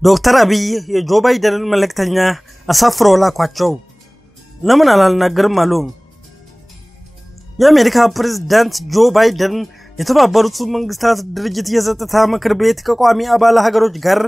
ዶክተር አብይ የጆ ባይደንን መልእክተኛ አሳፍሮ ላኳቸው። ለምን አላልናገርም አሉ። የአሜሪካ ፕሬዝዳንት ጆ ባይደን የተባበሩት መንግስታት ድርጅት የጸጥታ ምክር ቤት ከቋሚ አባል ሀገሮች ጋር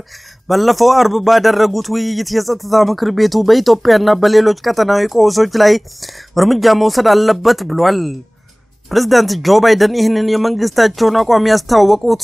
ባለፈው አርብ ባደረጉት ውይይት የጸጥታ ምክር ቤቱ በኢትዮጵያና በሌሎች ቀጠናዊ ቀውሶች ላይ እርምጃ መውሰድ አለበት ብሏል። ፕሬዝዳንት ጆ ባይደን ይህንን የመንግስታቸውን አቋም ያስታወቁት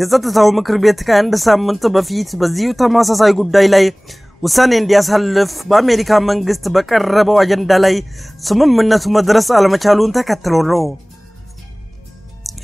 የጸጥታው ምክር ቤት ከአንድ ሳምንት በፊት በዚሁ ተመሳሳይ ጉዳይ ላይ ውሳኔ እንዲያሳልፍ በአሜሪካ መንግስት በቀረበው አጀንዳ ላይ ስምምነቱ መድረስ አለመቻሉን ተከትሎ ነው።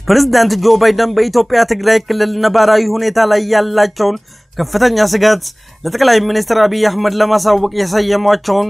ፕሬዝዳንት ጆ ባይደን በኢትዮጵያ ትግራይ ክልል ነባራዊ ሁኔታ ላይ ያላቸውን ከፍተኛ ስጋት ለጠቅላይ ሚኒስትር አብይ አህመድ ለማሳወቅ የሰየሟቸውን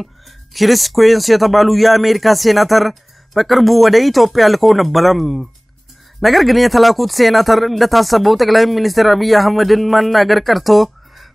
ክሪስ ኩንስ የተባሉ የአሜሪካ ሴናተር በቅርቡ ወደ ኢትዮጵያ ልከው ነበረም። ነገር ግን የተላኩት ሴናተር እንደታሰበው ጠቅላይ ሚኒስትር አብይ አህመድን ማናገር ቀርቶ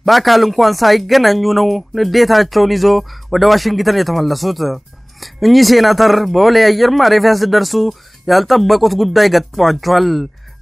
በአካል እንኳን ሳይገናኙ ነው ንዴታቸውን ይዞ ወደ ዋሽንግተን የተመለሱት። እኚህ ሴናተር በቦሌ አየር ማረፊያ ሲደርሱ ያልጠበቁት ጉዳይ ገጥሟቸዋል።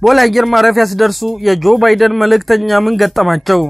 ቦሌ አየር ማረፊያ ሲደርሱ የጆ ባይደን መልእክተኛ ምን ገጠማቸው?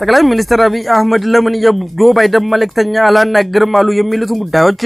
ጠቅላይ ሚኒስትር አብይ አህመድ ለምን የጆ ባይደን መልእክተኛ አላናግርም አሉ? የሚሉትን ጉዳዮች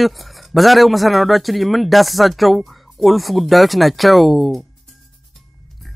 በዛሬው መሰናዷችን የምንዳስሳቸው ቁልፍ ጉዳዮች ናቸው።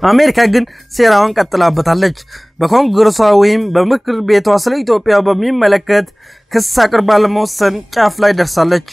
አሜሪካ ግን ሴራዋን ቀጥላበታለች። በኮንግረሷ ወይም በምክር ቤቷ ስለ ኢትዮጵያ በሚመለከት ክስ አቅርባ ለመወሰን ጫፍ ላይ ደርሳለች።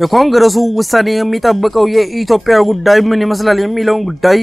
የኮንግረሱ ውሳኔ የሚጠብቀው የኢትዮጵያ ጉዳይ ምን ይመስላል የሚለውን ጉዳይ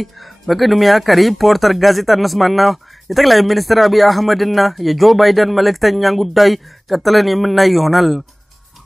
በቅድሚያ ከሪፖርተር ጋዜጣ እንስማና የጠቅላይ ሚኒስትር አብይ አህመድና የጆ ባይደን መልእክተኛን ጉዳይ ቀጥለን የምናይ ይሆናል።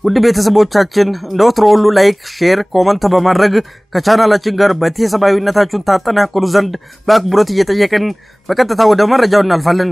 ውድ ቤተሰቦቻችን እንደ ወትሮ ሁሉ like፣ share፣ comment በማድረግ ከቻናላችን ጋር ቤተሰባዊነታችሁን ታጠናክሩ ዘንድ በአክብሮት እየጠየቅን በቀጥታ ወደ መረጃው እናልፋለን።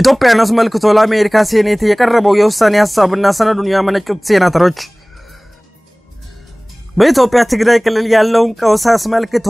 ኢትዮጵያን አስመልክቶ ለአሜሪካ ሴኔት የቀረበው የውሳኔ ሀሳብና ሰነዱን ያመነጩት ሴናተሮች በኢትዮጵያ ትግራይ ክልል ያለውን ቀውስ አስመልክቶ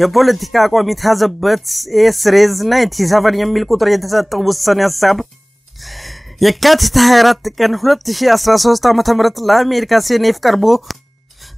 የፖለቲካ አቋም የተያዘበት S.Res 97 የሚል ቁጥር የተሰጠው ውሳኔ ሀሳብ የካቲት 24 ቀን 2013 ዓ ም ለአሜሪካ ሴኔት ቀርቦ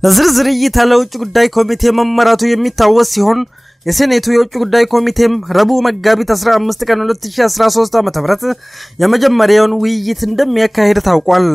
ለዝርዝር እይታ ለውጭ ጉዳይ ኮሚቴ መመራቱ የሚታወስ ሲሆን የሴኔቱ የውጭ ጉዳይ ኮሚቴም ረቡዕ መጋቢት 15 ቀን 2013 ዓ ም የመጀመሪያውን ውይይት እንደሚያካሄድ ታውቋል።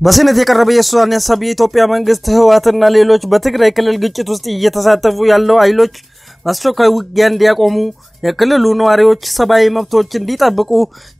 በሴኔት የቀረበ የውሳኔ ሀሳብ የኢትዮጵያ መንግስት ህወሓትና ሌሎች በትግራይ ክልል ግጭት ውስጥ እየተሳተፉ ያለው ኃይሎች በአስቸኳይ ውጊያ እንዲያቆሙ፣ የክልሉ ነዋሪዎች ሰብአዊ መብቶች እንዲጠብቁ፣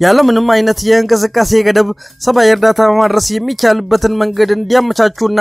ያለምንም አይነት የእንቅስቃሴ ገደብ ሰብአዊ እርዳታ ማድረስ የሚቻልበትን መንገድ እንዲያመቻቹና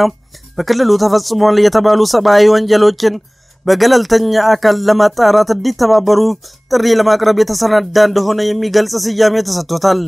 በክልሉ ተፈጽሟል የተባሉ ሰብአዊ ወንጀሎችን በገለልተኛ አካል ለማጣራት እንዲተባበሩ ጥሪ ለማቅረብ የተሰናዳ እንደሆነ የሚገልጽ ስያሜ ተሰጥቶታል።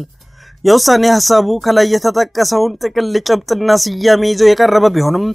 የውሳኔ ሀሳቡ ከላይ የተጠቀሰውን ጥቅል ጭብጥና ስያሜ ይዞ የቀረበ ቢሆንም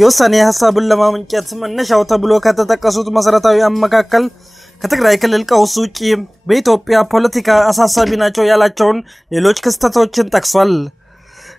የውሳኔ ሀሳቡን ለማመንጨት መነሻው ተብሎ ከተጠቀሱት መሰረታዊ መካከል ከትግራይ ክልል ቀውስ ውጭ በኢትዮጵያ ፖለቲካ አሳሳቢ ናቸው ያላቸውን ሌሎች ክስተቶችን ጠቅሷል።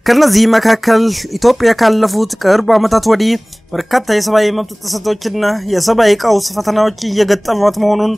ከነዚህ መካከል ኢትዮጵያ ካለፉት ቅርብ ዓመታት ወዲህ በርካታ የሰብአዊ መብት ጥሰቶችና የሰብአዊ ቀውስ ፈተናዎች እየገጠሟት መሆኑን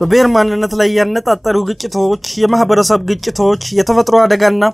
በብሔር ማንነት ላይ ያነጣጠሩ ግጭቶች፣ የማህበረሰብ ግጭቶች፣ የተፈጥሮ አደጋና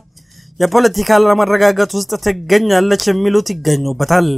የፖለቲካ አለመረጋጋት ውስጥ ትገኛለች የሚሉት ይገኙበታል።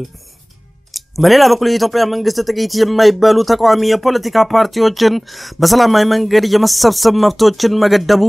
በሌላ በኩል የኢትዮጵያ መንግስት ጥቂት የማይባሉ ተቃዋሚ የፖለቲካ ፓርቲዎችን በሰላማዊ መንገድ የመሰብሰብ መብቶችን መገደቡ፣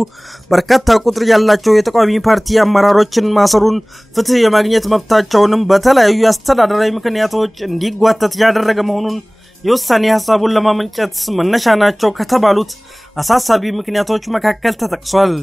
በርካታ ቁጥር ያላቸው የተቃዋሚ ፓርቲ አመራሮችን ማሰሩን፣ ፍትህ የማግኘት መብታቸውንም በተለያዩ አስተዳደራዊ ምክንያቶች እንዲጓተት ያደረገ መሆኑን የውሳኔ ሀሳቡን ለማመንጨት መነሻ ናቸው ከተባሉት አሳሳቢ ምክንያቶች መካከል ተጠቅሷል።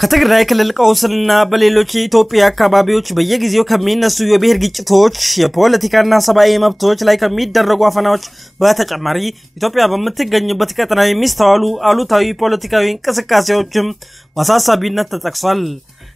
ከትግራይ ክልል ቀውስና በሌሎች የኢትዮጵያ አካባቢዎች በየጊዜው ከሚነሱ የብሔር ግጭቶች፣ የፖለቲካና ሰብአዊ መብቶች ላይ ከሚደረጉ አፈናዎች በተጨማሪ ኢትዮጵያ በምትገኝበት ቀጠና የሚስተዋሉ አሉታዊ ፖለቲካዊ እንቅስቃሴዎችም በአሳሳቢነት ተጠቅሷል።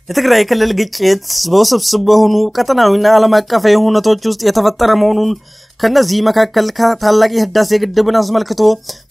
የትግራይ ክልል ግጭት በውስብስብ በሆኑ ቀጠናዊና ዓለም አቀፋዊ ሁነቶች ውስጥ የተፈጠረ መሆኑን ከነዚህ መካከል ታላቅ የህዳሴ ግድብን አስመልክቶ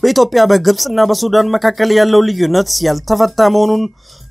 በኢትዮጵያ በግብፅና በሱዳን መካከል ያለው ልዩነት ያልተፈታ መሆኑን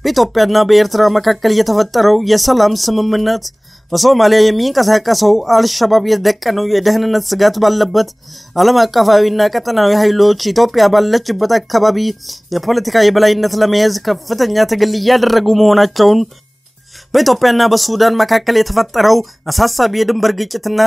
በኢትዮጵያና በኤርትራ መካከል የተፈጠረው የሰላም ስምምነት በሶማሊያ የሚንቀሳቀሰው አልሸባብ የደቀነው የደህንነት ስጋት ባለበት ዓለም አቀፋዊና ቀጠናዊ ኃይሎች ኢትዮጵያ ባለችበት አካባቢ የፖለቲካ የበላይነት ለመያዝ ከፍተኛ ትግል እያደረጉ መሆናቸውን በኢትዮጵያና በሱዳን መካከል የተፈጠረው አሳሳቢ የድንበር ግጭትና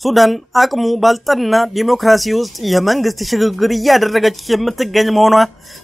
ሱዳን አቅሙ ባልጠና ዲሞክራሲ ውስጥ የመንግስት ሽግግር እያደረገች የምትገኝ መሆኗ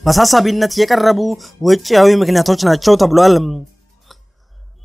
በአሳሳቢነት የቀረቡ ውጭያዊ ምክንያቶች ናቸው ተብሏል።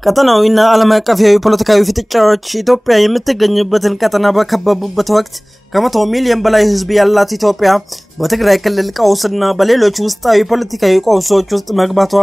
ቀጠናዊና ዓለም አቀፋዊ ፖለቲካዊ ፍጥጫዎች ኢትዮጵያ የምትገኝበትን ቀጠና በከበቡበት ወቅት ከመቶ ሚሊዮን በላይ ሕዝብ ያላት ኢትዮጵያ በትግራይ ክልል ቀውስና በሌሎች ውስጣዊ ፖለቲካዊ ቀውሶች ውስጥ መግባቷ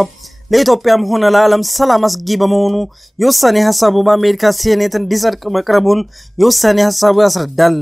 ለኢትዮጵያም ሆነ ለዓለም ሰላም አስጊ በመሆኑ የውሳኔ ሀሳቡ በአሜሪካ ሴኔት እንዲጸድቅ መቅረቡን የውሳኔ ሀሳቡ ያስረዳል።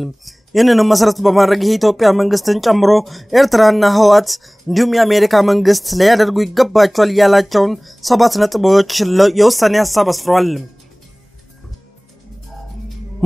ይህንንም መሰረት በማድረግ የኢትዮጵያ መንግስትን ጨምሮ ኤርትራና ህወሓት እንዲሁም የአሜሪካ መንግስት ሊያደርጉ ይገባቸዋል ያላቸውን ሰባት ነጥቦች የውሳኔ ሀሳብ አስፍሯል።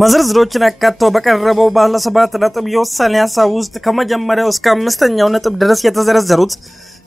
መዝርዝሮችን አካቶ በቀረበው ባለ ሰባት ነጥብ የውሳኔ ሀሳብ ውስጥ ከመጀመሪያው እስከ አምስተኛው ነጥብ ድረስ የተዘረዘሩት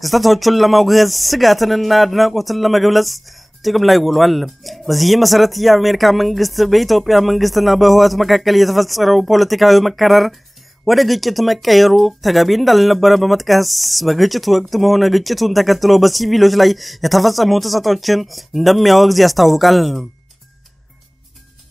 ክስተቶቹን ለማውገዝ ስጋትንና አድናቆትን ለመግለጽ ጥቅም ላይ ውሏል። በዚህ መሰረት የአሜሪካ መንግስት በኢትዮጵያ መንግስትና በህወሓት መካከል የተፈጠረው ፖለቲካዊ መካረር ወደ ግጭት መቀየሩ ተገቢ እንዳልነበረ በመጥቀስ በግጭቱ ወቅትም ሆነ ግጭቱን ተከትሎ በሲቪሎች ላይ የተፈጸሙ ጥሰቶችን እንደሚያወግዝ ያስታውቃል።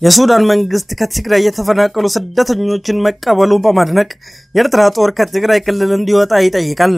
የሱዳን መንግስት ከትግራይ የተፈናቀሉ ስደተኞችን መቀበሉ በማድነቅ የኤርትራ ጦር ከትግራይ ክልል እንዲወጣ ይጠይቃል።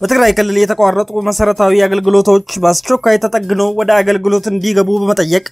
በትግራይ ክልል የተቋረጡ መሰረታዊ አገልግሎቶች በአስቸኳይ ተጠግነው ወደ አገልግሎት እንዲገቡ በመጠየቅ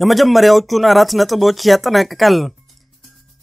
የመጀመሪያዎቹን አራት ነጥቦች ያጠናቅቃል።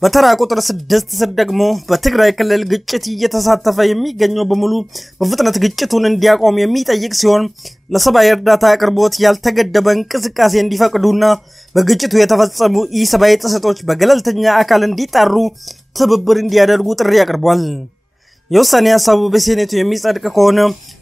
በተራ ቁጥር ስድስት ስር ደግሞ በትግራይ ክልል ግጭት እየተሳተፈ የሚገኘው በሙሉ በፍጥነት ግጭቱን እንዲያቆም የሚጠይቅ ሲሆን ለሰብአዊ እርዳታ አቅርቦት ያልተገደበ እንቅስቃሴ እንዲፈቅዱና በግጭቱ የተፈጸሙ ኢሰብአዊ ጥሰቶች በገለልተኛ አካል እንዲጣሩ ትብብር እንዲያደርጉ ጥሪ አቅርቧል። የውሳኔ ሀሳቡ በሴኔቱ የሚጸድቅ ከሆነ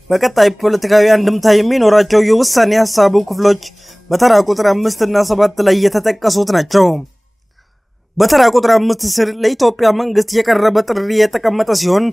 በቀጣይ ፖለቲካዊ አንድምታ የሚኖራቸው የውሳኔ ሀሳቡ ክፍሎች በተራ ቁጥር አምስት እና ሰባት ላይ የተጠቀሱት ናቸው። በተራ ቁጥር አምስት ስር ለኢትዮጵያ መንግስት የቀረበ ጥሪ የተቀመጠ ሲሆን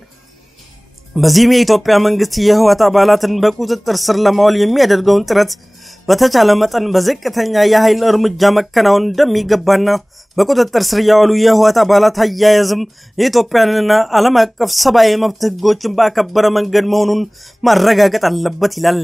በዚህም የኢትዮጵያ መንግስት የህወሓት አባላትን በቁጥጥር ስር ለማዋል የሚያደርገውን ጥረት በተቻለ መጠን በዝቅተኛ የኃይል እርምጃ መከናወን እንደሚገባና በቁጥጥር ስር ያዋሉ የህወሓት አባላት አያያዝም የኢትዮጵያንና ዓለም አቀፍ ሰብአዊ መብት ህጎችን ባከበረ መንገድ መሆኑን ማረጋገጥ አለበት ይላል።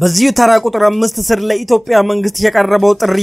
በዚሁ ተራ ቁጥር አምስት ስር ለኢትዮጵያ መንግስት የቀረበው ጥሪ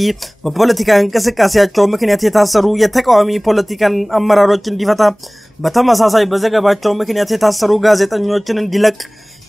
በፖለቲካ እንቅስቃሴያቸው ምክንያት የታሰሩ የተቃዋሚ ፖለቲካን አመራሮች እንዲፈታ፣ በተመሳሳይ በዘገባቸው ምክንያት የታሰሩ ጋዜጠኞችን እንዲለቅ፣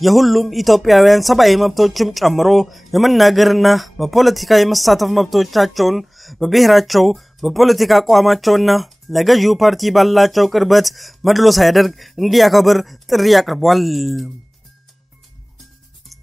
የሁሉም ኢትዮጵያውያን ሰብአዊ መብቶችም ጨምሮ የመናገርና በፖለቲካ የመሳተፍ መብቶቻቸውን በብሔራቸው በፖለቲካ አቋማቸውና ለገዢው ፓርቲ ባላቸው ቅርበት መድሎ ሳያደርግ እንዲያከብር ጥሪ አቅርቧል።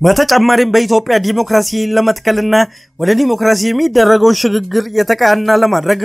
በተጨማሪም በኢትዮጵያ ዲሞክራሲ ለመትከልና ወደ ዲሞክራሲ የሚደረገውን ሽግግር የተቃና ለማድረግ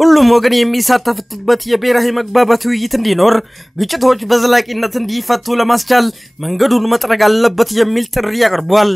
ሁሉም ወገን የሚሳተፍበት የብሔራዊ መግባባት ውይይት እንዲኖር፣ ግጭቶች በዘላቂነት እንዲፈቱ ለማስቻል መንገዱን መጥረግ አለበት የሚል ጥሪ አቅርቧል።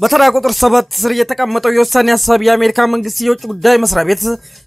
በተራ ቁጥር ሰባት ስር የተቀመጠው የውሳኔ ሀሳብ የአሜሪካ መንግስት የውጭ ጉዳይ መስሪያ ቤት፣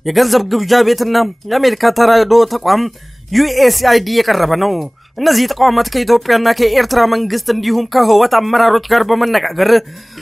የገንዘብ ግምጃ ቤትና የአሜሪካ ተራድኦ ተቋም ዩኤስአይዲ የቀረበ ነው። እነዚህ ተቋማት ከኢትዮጵያና ከኤርትራ መንግስት እንዲሁም ከህወሓት አመራሮች ጋር በመነጋገር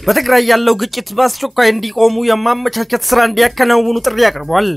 በትግራይ ያለው ግጭት በአስቸኳይ እንዲቆሙ የማመቻቸት ስራ እንዲያከናውኑ ጥሪ አቅርቧል።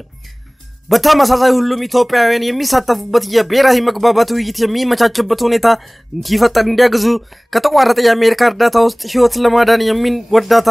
በተመሳሳይ ሁሉም ኢትዮጵያውያን የሚሳተፉበት የብሔራዊ መግባባት ውይይት የሚመቻችበት ሁኔታ እንዲፈጠር እንዲያግዙ ከተቋረጠ የአሜሪካ እርዳታ ውስጥ ህይወት ለማዳን የሚን እርዳታ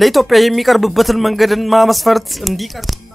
ለኢትዮጵያ የሚቀርብበትን መንገድን ማመስፈርት እንዲቀርብና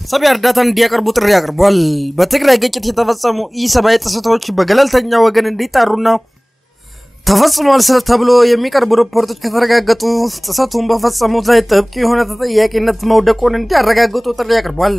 ሰብአዊ እርዳታ እንዲያቀርቡ ጥሪ አቅርቧል። በትግራይ ግጭት የተፈጸሙ ኢሰብአዊ ጥሰቶች በገለልተኛ ወገን እንዲጣሩና ተፈጽሟል ተብሎ የሚቀርቡ ሪፖርቶች ከተረጋገጡ ጥሰቱን በፈጸሙት ላይ ጥብቅ የሆነ ተጠያቂነት መውደቁን እንዲያረጋግጡ ጥሪ አቅርቧል።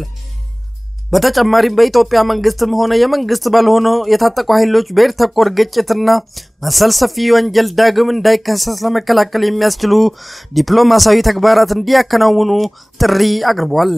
በተጨማሪም በኢትዮጵያ መንግስትም ሆነ የመንግስት ባልሆነ የታጠቁ ኃይሎች ብሔር ተኮር ግጭትና መሰል ሰፊ ወንጀል ዳግም እንዳይከሰስ ለመከላከል የሚያስችሉ ዲፕሎማሲያዊ ተግባራት እንዲያከናውኑ ጥሪ አቅርቧል።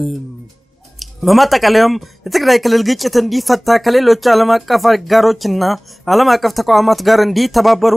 በማጠቃለያም የትግራይ ክልል ግጭት እንዲፈታ ከሌሎች ዓለም አቀፍ አጋሮችና ዓለም አቀፍ ተቋማት ጋር እንዲተባበሩ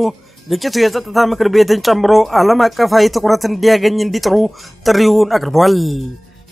ግጭቱ የጸጥታ ምክር ቤትን ጨምሮ ዓለም አቀፋዊ ትኩረት እንዲያገኝ እንዲጥሩ ጥሪውን አቅርቧል።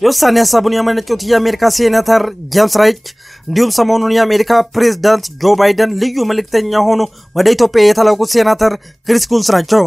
የውሳኔ ሀሳቡን ያመነጩት የአሜሪካ ሴናተር ጄምስ ራይች እንዲሁም ሰሞኑን የአሜሪካ ፕሬዝዳንት ጆ ባይደን ልዩ መልእክተኛ ሆኖ ወደ ኢትዮጵያ የተላኩት ሴናተር ክሪስ ኩንስ ናቸው።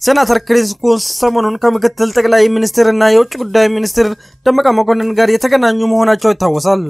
ሴናተር ክሪስ ኩንስ ሰሞኑን ከምክትል ጠቅላይ ሚኒስትር እና የውጭ ጉዳይ ሚኒስትር ደመቀ መኮንን ጋር የተገናኙ መሆናቸው ይታወሳል።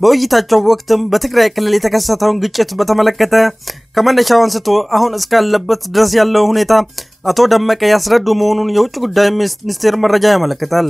በውይይታቸው ወቅትም በትግራይ ክልል የተከሰተውን ግጭት በተመለከተ ከመነሻው አንስቶ አሁን እስካለበት ድረስ ያለው ሁኔታ አቶ ደመቀ ያስረዱ መሆኑን የውጭ ጉዳይ ሚኒስቴር መረጃ ያመለክታል።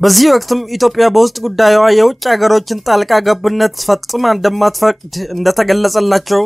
በዚህ ወቅትም ኢትዮጵያ በውስጥ ጉዳዩዋ የውጭ ሀገሮችን ጣልቃ ገብነት ፈጽማ እንደማትፈቅድ እንደተገለጸላቸው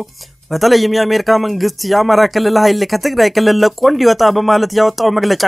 በተለይም የአሜሪካ መንግስት የአማራ ክልል ኃይል ከትግራይ ክልል ለቆ እንዲወጣ በማለት ያወጣው መግለጫ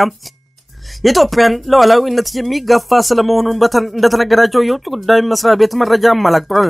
የኢትዮጵያን ሉዓላዊነት የሚጋፋ ስለመሆኑን እንደተነገራቸው የውጭ ጉዳይ መስሪያ ቤት መረጃ አመላክቷል።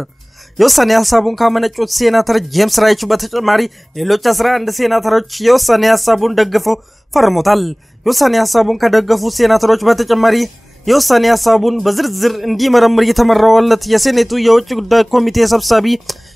የውሳኔ ሀሳቡን ካመነጩት ሴናተር ጄምስ ራይች በተጨማሪ ሌሎች 11 ሴናተሮች የውሳኔ ሀሳቡን ደግፈው ፈርሞታል። የውሳኔ ሀሳቡን ከደገፉት ሴናተሮች በተጨማሪ የውሳኔ ሀሳቡን በዝርዝር እንዲመረምር የተመራውለት የሴኔቱ የውጭ ጉዳይ ኮሚቴ ሰብሳቢ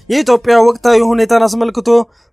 የኢትዮጵያ ወቅታዊ ሁኔታን አስመልክቶ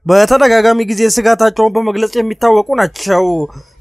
በተደጋጋሚ ጊዜ ስጋታቸውን በመግለጽ የሚታወቁ ናቸው።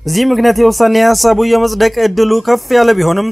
በዚህ ምክንያት የውሳኔ ሀሳቡ የመጽደቅ እድሉ ከፍ ያለ ቢሆንም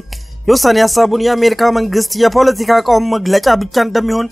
የውሳኔ ሀሳቡን የአሜሪካ መንግስት የፖለቲካ አቋም መግለጫ ብቻ እንደሚሆን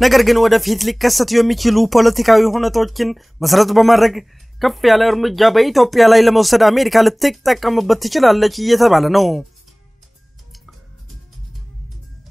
ነገር ግን ወደፊት ሊከሰቱ የሚችሉ ፖለቲካዊ ሁነቶችን መሰረት በማድረግ ከፍ ያለ እርምጃ በኢትዮጵያ ላይ ለመውሰድ አሜሪካ ልትጠቀምበት ትችላለች እየተባለ ነው።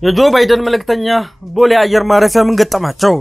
የጆ ባይደን መልእክተኛ ቦሌ አየር ማረፊያ ምን ገጠማቸው?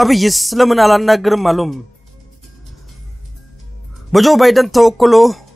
አብይስ ለምን አላናግርም አሉም? በጆ ባይደን ተወክሎ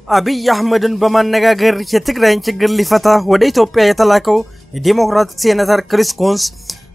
አብይ አህመድን በማነጋገር የትግራይን ችግር ሊፈታ ወደ ኢትዮጵያ የተላከው የዴሞክራቲክ ሴኔተር ክሪስ ኩንስ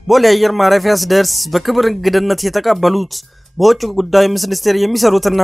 ቦሌ አየር ማረፊያ ሲደርስ በክብር እንግድነት የተቀበሉት በውጭ ጉዳይ ሚኒስቴር የሚሰሩትና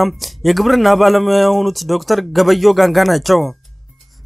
የግብርና ባለሙያ የሆኑት ዶክተር ገበዮ ጋንጋ ናቸው።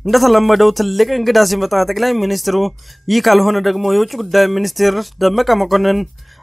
እንደተለመደው ትልቅ እንግዳ ሲመጣ ጠቅላይ ሚኒስትሩ ይህ ካልሆነ ደግሞ የውጭ ጉዳይ ሚኒስቴር ደመቀ መኮንን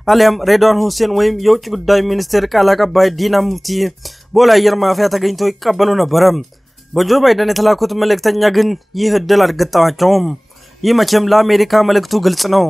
አሊያም ሬድዋን ሁሴን ወይም የውጭ ጉዳይ ሚኒስቴር ቃል አቀባይ ዲና ሙፍቲ ቦሌ አየር ማረፊያ ተገኝተው ይቀበሉ ነበረ። በጆ ባይደን የተላኩት መልእክተኛ ግን ይህ እድል አልገጠማቸውም። ይህ መቼም ለአሜሪካ መልእክቱ ግልጽ ነው።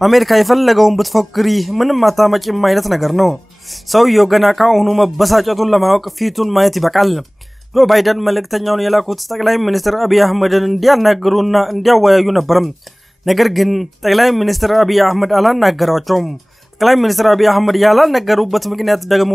አሜሪካ የፈለገውን ብትፎክሪ ምንም አታመጪም አይነት ነገር ነው። ሰውየው ገና ከአሁኑ መበሳጨቱን ለማወቅ ፊቱን ማየት ይበቃል። ጆ ባይደን መልእክተኛውን የላኩት ጠቅላይ ሚኒስትር አብይ አህመድን እንዲያናግሩና እንዲያወያዩ ነበርም። ነገር ግን ጠቅላይ ሚኒስትር አብይ አህመድ አላናገሯቸውም። ጠቅላይ ሚኒስትር አብይ አህመድ ያላናገሩበት ምክንያት ደግሞ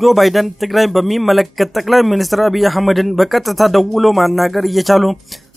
ጆ ባይደን ትግራይን በሚመለከት ጠቅላይ ሚኒስትር አብይ አህመድን በቀጥታ ደውሎ ማናገር እየቻሉ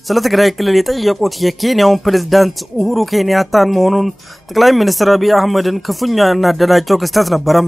ስለ ትግራይ ክልል የጠየቁት የኬንያውን ፕሬዝዳንት ኡሁሩ ኬንያታን መሆኑን ጠቅላይ ሚኒስትር አብይ አህመድን ክፉኛ ያናደዳቸው ክስተት ነበረም።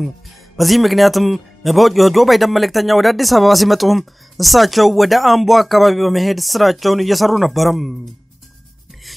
በዚህ ምክንያትም የጆ ባይደን መልእክተኛ ወደ አዲስ አበባ ሲመጡ እሳቸው ወደ አምቦ አካባቢ በመሄድ ስራቸውን እየሰሩ ነበረም።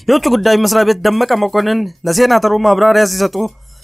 የውጭ ጉዳይ መስሪያ ቤት ደመቀ መኮንን ለሴናተሩ ማብራሪያ ሲሰጡ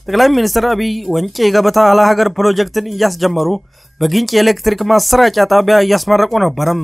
ጠቅላይ ሚኒስትር አብይ ወንጪ ገበታ ለሀገር ፕሮጀክትን እያስጀመሩ በግንጭ የኤሌክትሪክ ማሰራጫ ጣቢያ እያስመረቁ ነበረም።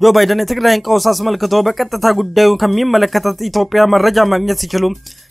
ጆ ባይደን የትግራይን ቀውስ አስመልክቶ በቀጥታ ጉዳዩ ከሚመለከታት ኢትዮጵያ መረጃ ማግኘት ሲችሉ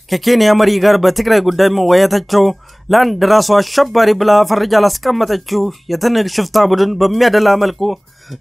ከኬንያ መሪ ጋር በትግራይ ጉዳይ መወያየታቸው ለአንድ ራሱ አሸባሪ ብላ ፈርጃ ላስቀመጠችው የትንግ ሽፍታ ቡድን በሚያደላ መልኩ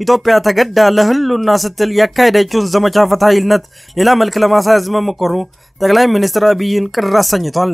ኢትዮጵያ ተገዳ ለህሉና ስትል ያካሄደችውን ዘመቻ ፈታይነት ሌላ መልክ ለማሳያዝ መሞከሩ ጠቅላይ ሚኒስትር አብይን ቅር አሰኝቷል።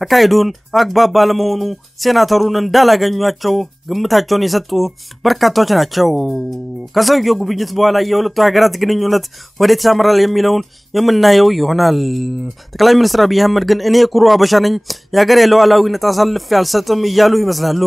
አካሄዱን አግባብ ባለመሆኑ ሴናተሩን እንዳላገኟቸው ግምታቸውን የሰጡ በርካቶች ናቸው። ከሰውየው ጉብኝት በኋላ የሁለቱ ሀገራት ግንኙነት ወዴት ያመራል የሚለውን የምናየው ይሆናል። ጠቅላይ ሚኒስትር አብይ አህመድ ግን እኔ ኩሩ አበሻ ነኝ፣ የሀገር ሉዓላዊነት አሳልፌ አልሰጥም እያሉ ይመስላሉ።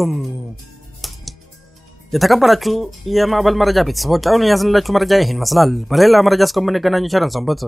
የተከበራችሁ የማዕበል መረጃ ቤተሰቦች አሁን ያዝንላችሁ መረጃ ይህን ይመስላል። በሌላ መረጃ እስከምንገናኝ ቸር ሰንብቱ።